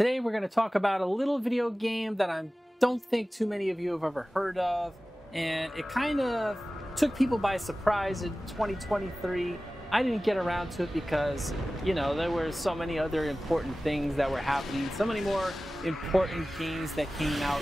Today we're going to talk about a little video game that I don't think too many of you have ever heard of, and it kind of took people by surprise in 2023. I didn't get around to it because, you know, there were so many other important things that were happening, so many more important games that came out,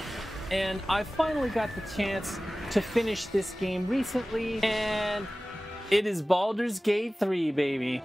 and I finally got the chance to finish this game recently, and it is Baldur's Gate 3, baby.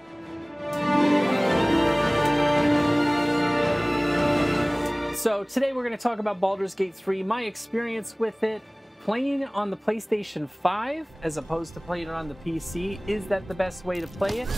So today we're going to talk about Baldur's Gate 3, my experience with it, playing it on the PlayStation 5 as opposed to playing it on the PC. Is that the best way to play it?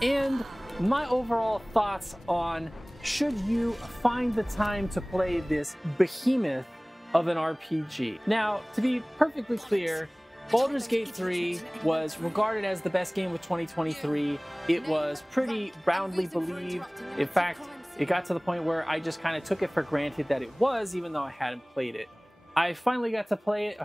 And my overall thoughts on should you find the time to play this behemoth of an RPG. Now, to be perfectly clear, Baldur's Gate 3 was regarded as the best game of 2023. It was pretty roundly believed. In fact, it got to the point where I just kind of took it for granted that it was, even though I hadn't played it. I finally got to play it. I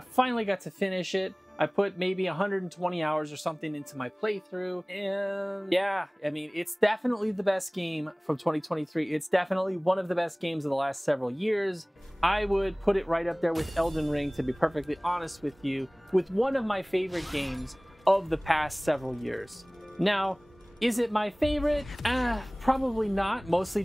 finally got to finish it. I put maybe 120 hours or something into my playthrough. And yeah, I mean, it's definitely the best game from 2023. It's definitely one of the best games of the last several years. I would put it right up there with Elden Ring, to be perfectly honest with you, with one of my favorite games of the past several years. Now, is it my favorite? Uh, probably not, mostly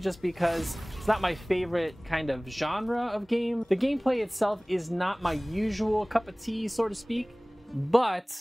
just because it's not my favorite kind of genre of game. The gameplay itself is not my usual cup of tea, so to speak, but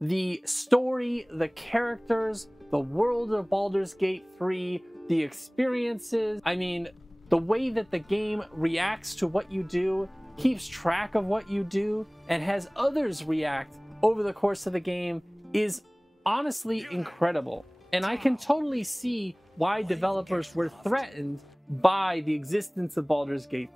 the story, the characters, the world of Baldur's Gate 3, the experiences, I mean, the way that the game reacts to what you do, keeps track of what you do, and has others react over the course of the game is honestly incredible. And I can totally see why developers were threatened by the existence of Baldur's Gate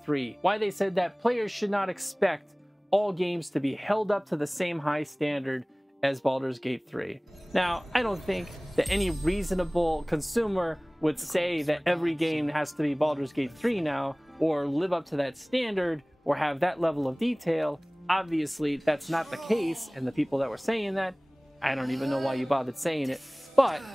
3. Why they said that players should not expect all games to be held up to the same high standard as Baldur's Gate 3. Now, I don't think that any reasonable consumer would say that every game has to be Baldur's Gate 3 now, or live up to that standard, or have that level of detail. Obviously, that's not the case, and the people that were saying that, I don't even know why you bothered saying it. But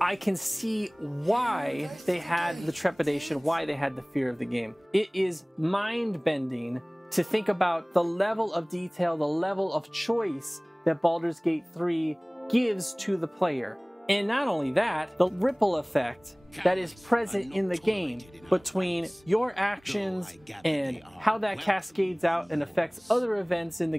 I can see why they had the trepidation, why they had the fear of the game. It is mind bending to think about the level of detail, the level of choice that Baldur's Gate 3 gives to the player. And not only that, the ripple effect that is present in the game between your actions and how that cascades out and affects other events in the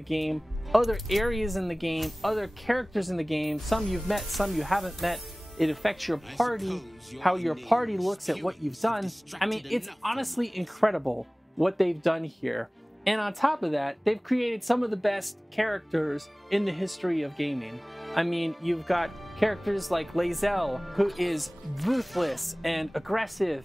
game other areas in the game, other characters in the game, some you've met, some you haven't met. It affects your party, how your party looks at what you've done. I mean, it's honestly incredible what they've done here. And on top of that, they've created some of the best characters in the history of gaming. I mean, you've got characters like Lae'zel, who is ruthless and aggressive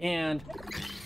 and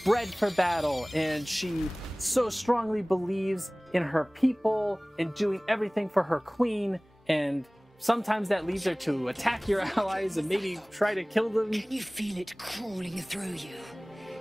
bred for battle, and she so strongly believes in her people and doing everything for her queen and sometimes that leads her to attack your allies and maybe try to kill them. Can you feel it crawling through you?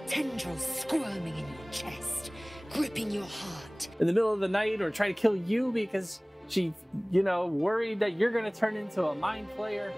Tendrils squirming in your chest, gripping your heart. In the middle of the night or try to kill you because she, you know, worried that you're going to turn into a mind flayer,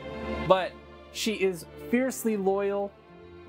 But she is fiercely loyal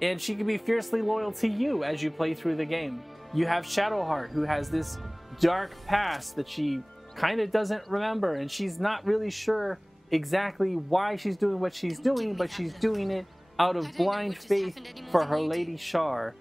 and she can be fiercely loyal to you as you play through the game. You have Shadowheart who has this dark past that she kind of doesn't remember and she's not really sure exactly why she's doing what she's doing, but she's doing it out of blind faith for her Lady Shar.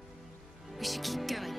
We should keep going.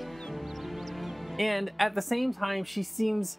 And at the same time, she seems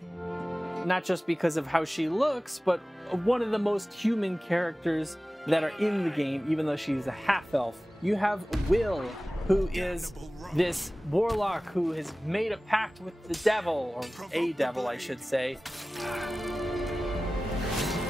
not just because of how she looks, but one of the most human characters that are in the game, even though she's a half elf. You have Wyll, who is this warlock who has made a pact with the devil, or a devil, I should say.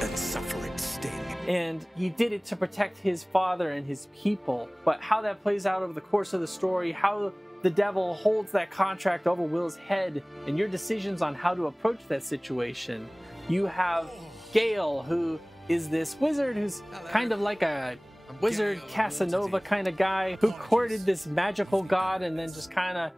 And suffer its sting. And he did it to protect his father and his people. But how that plays out over the course of the story, how the devil holds that contract over Wyll's head, and your decisions on how to approach that situation. You have Gale, who is this wizard who's kind of like a wizard Casanova kind of guy who courted this magical god and then just kind of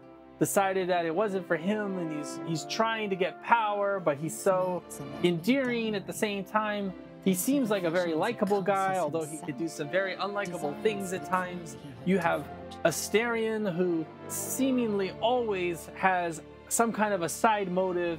decided that it wasn't for him and he's he's trying to get power but he's so endearing at the same time He seems like a very likable guy, although he could do some very unlikable things at times. You have Astarion, who seemingly always has some kind of a side motive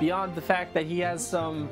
beyond the fact that he has some,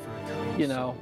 you know,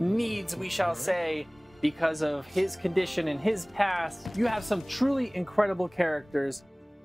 needs, we shall say, because of his condition and his past. You have some truly incredible characters,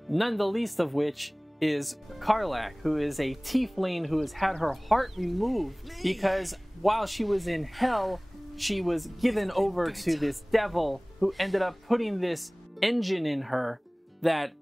none the least of which is Karlach, who is a tiefling who has had her heart removed because while she was in hell, she was given over to this devil who ended up putting this engine in her that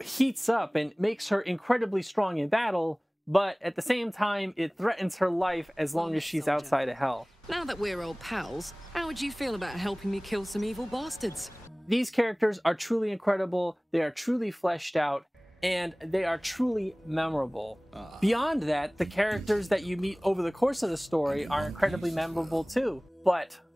heats up and makes her incredibly strong in battle, but at the same time, it threatens her life as long as she's outside of hell. Now that we're old pals, how would you feel about helping me kill some evil bastards? These characters are truly incredible, they are truly fleshed out, and they are truly memorable. Uh. Beyond that, the characters that you meet over the course of the story are incredibly memorable too. But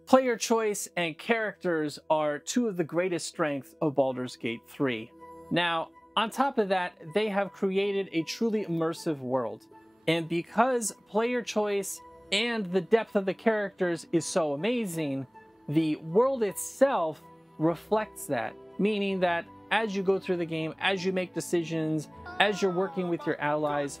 player choice and characters are two of the greatest strengths of Baldur's Gate 3. Now, on top of that, they have created a truly immersive world. And because player choice and the depth of the characters is so amazing, the world itself reflects that. Meaning that as you go through the game, as you make decisions, as you're working with your allies,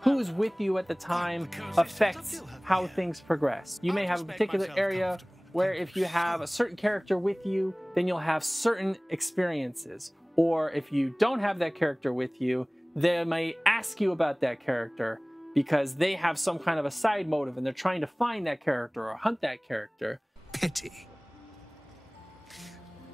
who's with you at the time affects how things progress. You may have a particular area where if you have a certain character with you, then you'll have certain experiences. Or if you don't have that character with you, they may ask you about that character because they have some kind of a side motive and they're trying to find that character or hunt that character. Pity.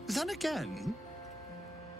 Then again,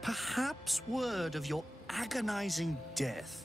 perhaps word of your agonizing death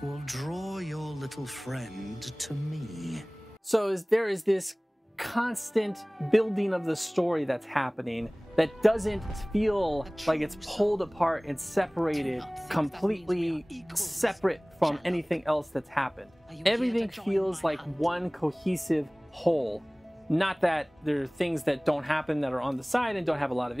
will draw your little friend to me. So is, there is this constant building of the story that's happening that doesn't feel like it's pulled apart and separated, completely separate from anything else that's happened. Everything feels like one cohesive whole. Not that there are things that don't happen that are on the side and don't have a lot of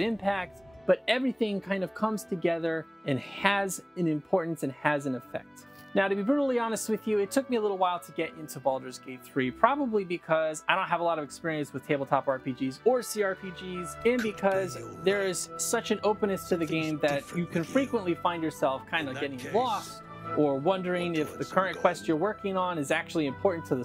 impact, but everything kind of comes together and has an importance and has an effect. Now, to be brutally honest with you, it took me a little while to get into Baldur's Gate 3, probably because I don't have a lot of experience with tabletop RPGs or CRPGs, and because there is such an openness to the game that you can frequently find yourself kind of getting lost or wondering if the current quest you're working on is actually important to the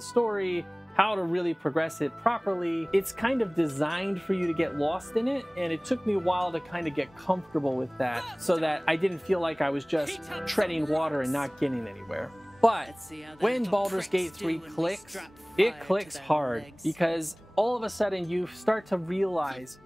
story how to really progress it properly. It's kind of designed for you to get lost in it, and it took me a while to kind of get comfortable with that so that I didn't feel like I was just treading water and not getting anywhere. But when Baldur's Gate 3 clicks, it clicks hard because all of a sudden you start to realize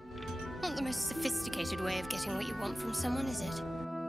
not the most sophisticated way of getting what you want from someone, is it?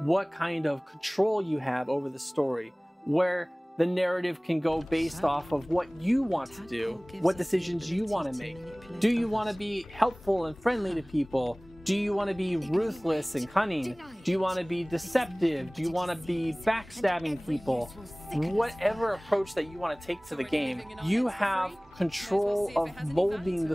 What kind of control you have over the story, where the narrative can go based off of what you want to do, what decisions you want to make. Do you want to be helpful and friendly to people? Do you want to be ruthless and cunning? Do you want to be deceptive? Do you want to be backstabbing people? Whatever approach that you want to take to the game, you have control of molding the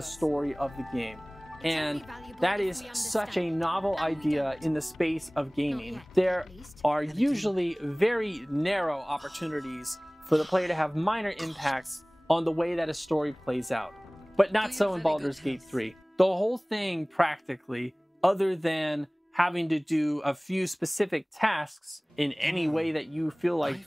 story of the game. And that is such a novel idea in the space of gaming. There are usually very narrow opportunities for the player to have minor impacts on the way that a story plays out. But not so in Baldur's Gate 3. The whole thing, practically, other than having to do a few specific tasks in any way that you feel like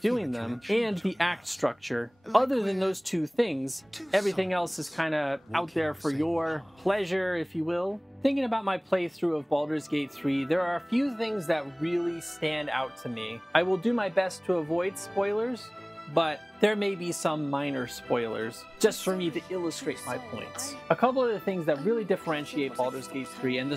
doing them, and the act structure. Other than those two things, everything else is kind of out there for your pleasure, if you will. Thinking about my playthrough of Baldur's Gate 3, there are a few things that really stand out to me. I will do my best to avoid spoilers, but there may be some minor spoilers just for me to illustrate my points. A couple of the things that really differentiate Baldur's Gate 3 and the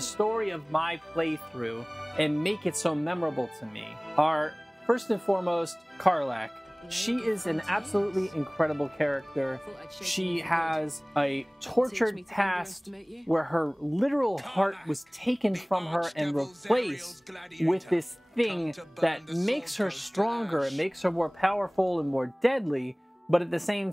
story of my playthrough and make it so memorable to me are first and foremost Karlach. She is an absolutely incredible character. She has a tortured past where her literal heart was taken from her and replaced with this thing that makes her stronger, it makes her more powerful and more deadly, but at the same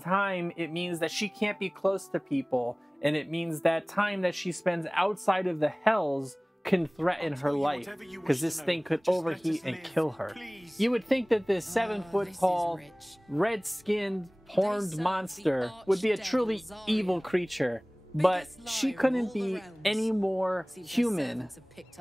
time, it means that she can't be close to people, and it means that time that she spends outside of the hells can threaten her life because this thing could overheat and kill her. You would think that this seven foot tall, red skinned, horned monster would be a truly evil creature, but she couldn't be any more human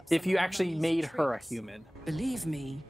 if you actually made her a human. Believe me,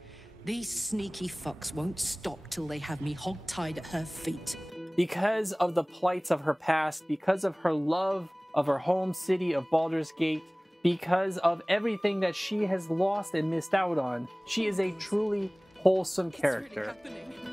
these sneaky fucks won't stop till they have me hog-tied at her feet. Because of the plights of her past, because of her love of her home city of Baldur's Gate, because of everything that she has lost and missed out on, she is a truly wholesome character.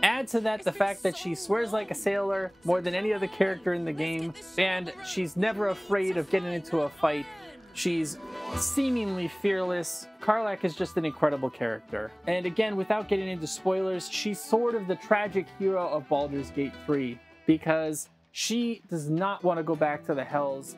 Add to that the fact that she swears like a sailor more than any other character in the game, and she's never afraid of getting into a fight. She's seemingly fearless. Karlach is just an incredible character. And again, without getting into spoilers, she's sort of the tragic hero of Baldur's Gate 3 because she does not want to go back to the Hells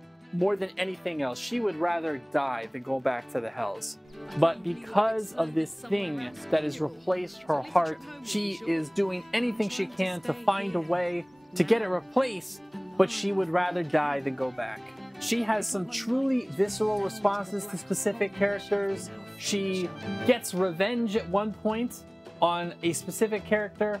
more than anything else. She would rather die than go back to the Hells. But because of this thing that has replaced her heart, she is doing anything she can to find a way to get it replaced, but she would rather die than go back. She has some truly visceral responses to specific characters. She gets revenge at one point on a specific character,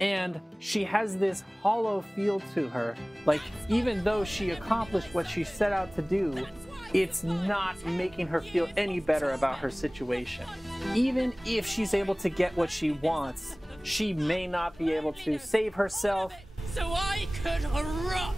and she has this hollow feel to her. Like, even though she accomplished what she set out to do, it's not making her feel any better about her situation. Even if she's able to get what she wants, she may not be able to save herself. So I could rot!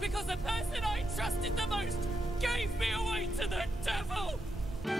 Because the person I trusted the most gave me away to the devil!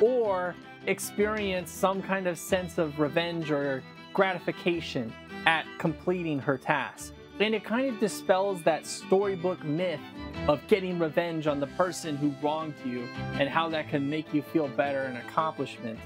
Or experience some kind of sense of revenge or gratification at completing her task. And it kind of dispels that storybook myth of getting revenge on the person who wronged you and how that can make you feel better and accomplishment.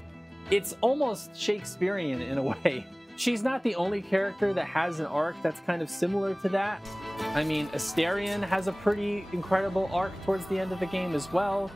It's almost Shakespearean in a way. She's not the only character that has an arc that's kind of similar to that. I mean, Astarion has a pretty incredible arc towards the end of the game as well.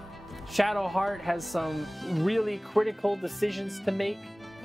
Shadowheart has some really critical decisions to make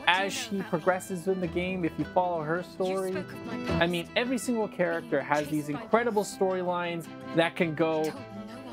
as she progresses in the game, if you follow her story, I mean, every single character has these incredible storylines that can go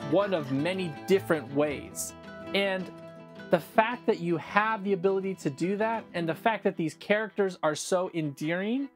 one of many different ways. And the fact that you have the ability to do that, and the fact that these characters are so endearing,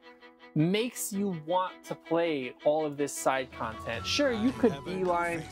makes you want to play all of this side content. Sure, you could beeline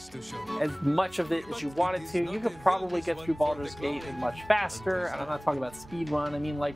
as much of it as you wanted to. You could probably get through Baldur's Gate much faster. And I'm not talking about speed run. I mean like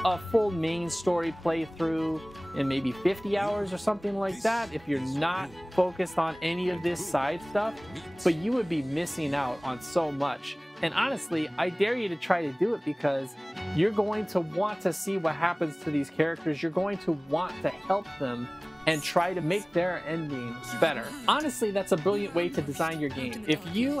a full main story playthrough in maybe 50 hours or something like that if you're not focused on any of this side stuff. But you would be missing out on so much. And honestly, I dare you to try to do it because you're going to want to see what happens to these characters. You're going to want to help them and try to make their endings better. Honestly, that's a brilliant way to design your game. If you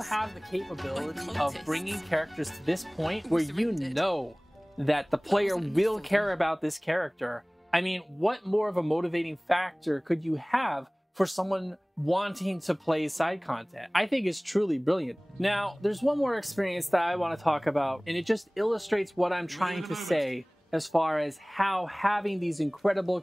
have the capability of bringing characters to this point where you know that the player will care about this character, I mean, what more of a motivating factor could you have for someone wanting to play side content. I think it's truly brilliant. Now, there's one more experience that I want to talk about, and it just illustrates what I'm trying to say as far as how having these incredible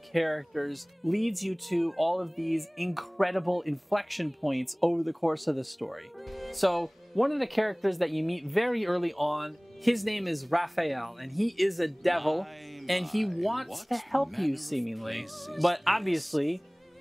characters leads you to all of these incredible inflection points over the course of the story. So, one of the characters that you meet very early on, his name is Raphael, and he is a devil, and he wants to help you seemingly. But obviously,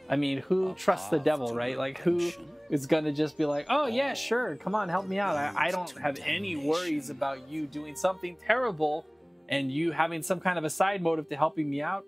I mean, who trusts the devil, right? Like, who is going to just be like, oh, yeah, sure, come on, help me out. I, I don't have any worries about you doing something terrible and you having some kind of a side motive to helping me out.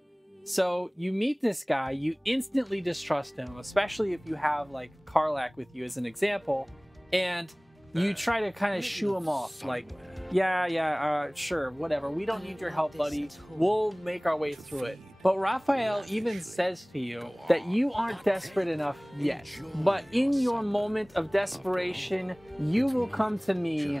So you meet this guy, you instantly distrust him, especially if you have like Karlach with you as an example, and you try to kind of shoo him off, like, yeah, yeah, uh, sure, whatever. We don't need your help, buddy. We'll make our way through it. But Raphael even says to you that you aren't desperate enough yet. But in your moment of desperation, you will come to me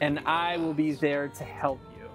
and I will be there to help you.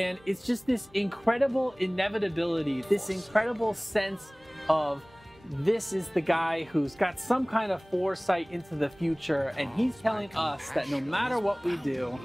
And it's just this incredible inevitability, this incredible sense of this is the guy who's got some kind of foresight into the future, and he's telling us that no matter what we do,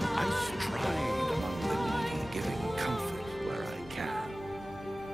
I stride among the needy, giving comfort where I can.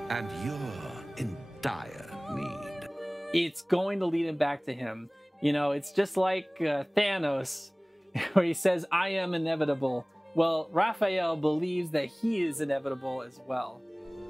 And you're in dire need. it's going to lead him back to him. You know, it's just like uh, Thanos, where he says, I am inevitable. Well, Raphael believes that he is inevitable as well.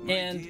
And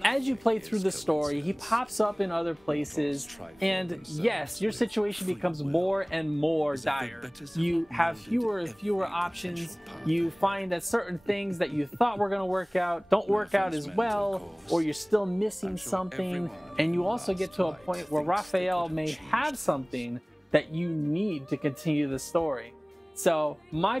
as you play through the story, he pops up in other places, and yes, your situation becomes more and more dire. You have fewer and fewer options. You find that certain things that you thought were going to work out don't work out as well, or you're still missing something. And you also get to a point where Raphael may have something that you need to continue the story. So my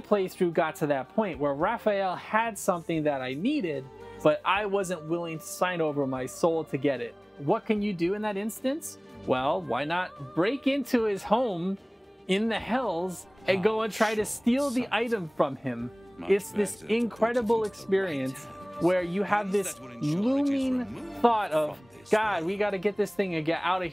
playthrough got to that point where Raphael had something that I needed, but I wasn't willing to sign over my soul to get it. What can you do in that instance? Well, why not break into his home in the hells and go and try to steal the item from him? It's this incredible experience where you have this looming thought of God, we got to get this thing and get out of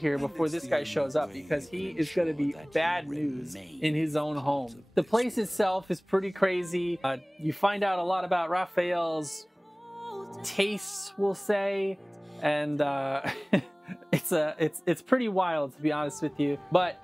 here before this guy shows up because he is going to be bad news in his own home. The place itself is pretty crazy. Uh, you find out a lot about Raphael's tastes, we'll say, and uh, it's a it's it's pretty wild to be honest with you. But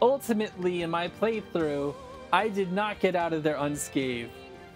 ultimately, in my playthrough, I did not get out of there unscathed.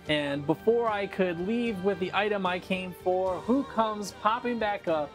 And before I could leave with the item I came for, who comes popping back up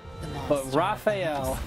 but Raphael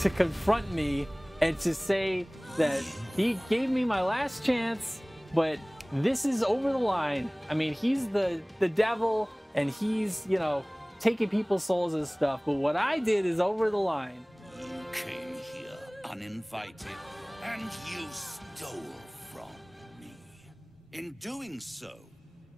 to confront me and to say that he gave me my last chance, but this is over the line. I mean, he's the the devil and he's, you know, taking people's souls and stuff, but what I did is over the line. You came here uninvited and you stole from me. In doing so,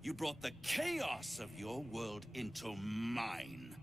you brought the chaos of your world into mine.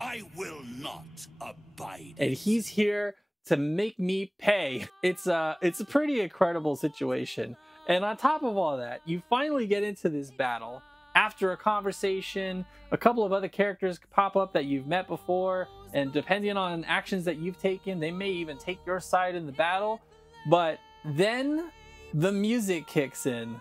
I will not abide. And he's here to make me pay. It's a it's a pretty incredible situation. And on top of all that, you finally get into this battle after a conversation, a couple of other characters pop up that you've met before, and depending on actions that you've taken, they may even take your side in the battle. But then the music kicks in,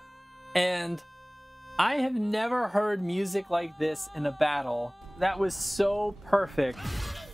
and I have never heard music like this in a battle that was so perfect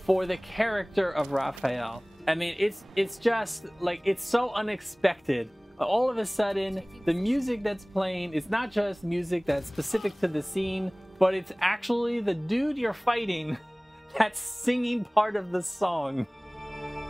for the character of Raphael. I mean, it's it's just like it's so unexpected. All of a sudden, the music that's playing is not just music that's specific to the scene, but it's actually the dude you're fighting that's singing part of the song.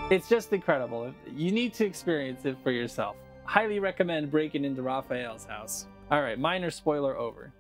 It's just incredible. You need to experience it for yourself. Highly recommend breaking into Raphael's house. All right, minor spoiler over.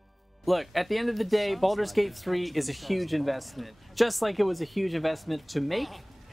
Look, at the end of the day, Baldur's Gate 3 is a huge investment. Just like it was a huge investment to make,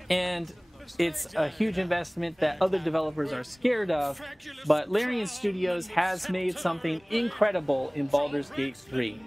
and it's a huge investment that other developers are scared of, but Larian Studios has made something incredible in Baldur's Gate 3.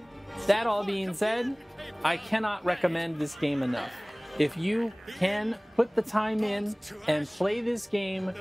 That all being said, I cannot recommend this game enough. If you can put the time in and play this game,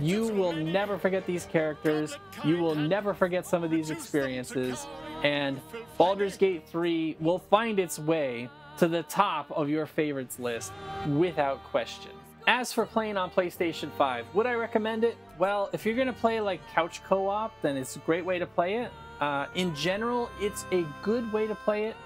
you will never forget these characters. You will never forget some of these experiences and Baldur's Gate 3 will find its way to the top of your favorites list without question. As for playing on PlayStation 5, would I recommend it? Well, if you're going to play like couch co-op, then it's a great way to play it. Uh, in general, it's a good way to play it,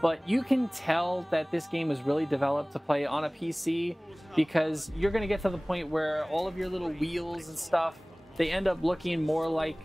but you can tell that this game is really developed to play on a PC because you're going to get to the point where all of your little wheels and stuff, they end up looking more like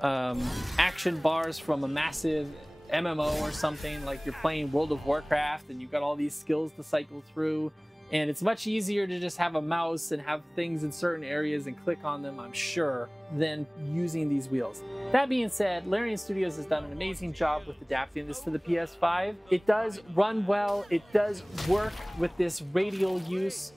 um, action bars from a massive MMO or something, like you're playing World of Warcraft and you've got all these skills to cycle through. And it's much easier to just have a mouse and have things in certain areas and click on them, I'm sure, than using these wheels. That being said, Larian Studios has done an amazing job with adapting this to the PS5. It does run well, it does work with this radial use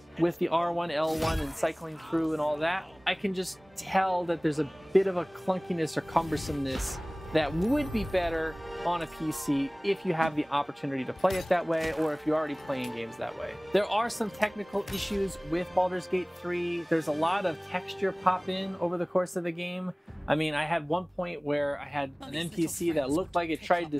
with the R1, L1 and cycling through and all that, I can just tell that there's a bit of a clunkiness or cumbersomeness that would be better on a PC if you have the opportunity to play it that way or if you're already playing games that way. There are some technical issues with Baldur's Gate 3. There's a lot of texture pop in over the course of the game. I mean, I had one point where I had an NPC that looked like it tried to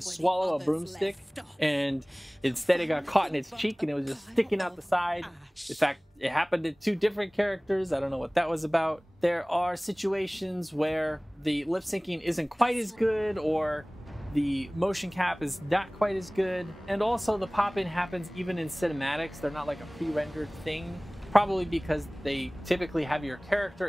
swallow a broomstick and instead it got caught in its cheek and it was just sticking out the side. In fact, it happened to two different characters. I don't know what that was about. There are situations where the lip syncing isn't quite as good or the motion cap is not quite as good. And also the pop-in happens even in cinematics. They're not like a pre-rendered thing. Probably because they typically have your character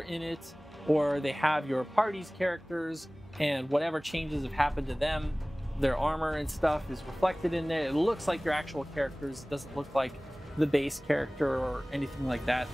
in it or they have your party's characters and whatever changes have happened to them, their armor and stuff is reflected in there. It looks like your actual characters. It doesn't look like the base character or anything like that.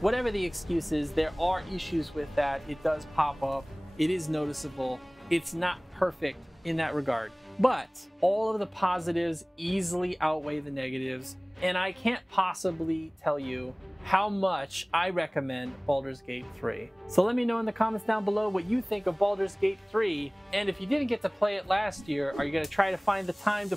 Whatever the excuse is, there are issues with that. It does pop up. It is noticeable. It's not perfect in that regard. But all of the positives easily outweigh the negatives, and I can't possibly tell you how much I recommend Baldur's Gate 3. So let me know in the comments down below what you think of Baldur's Gate 3, and if you didn't get to play it last year, are you going to try to find the time to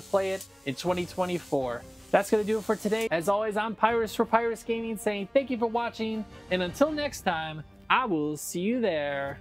play it in 2024? That's going to do it for today. As always, I'm Pyyrus for Pyyrus Gaming saying thank you for watching, and until next time, I will see you there.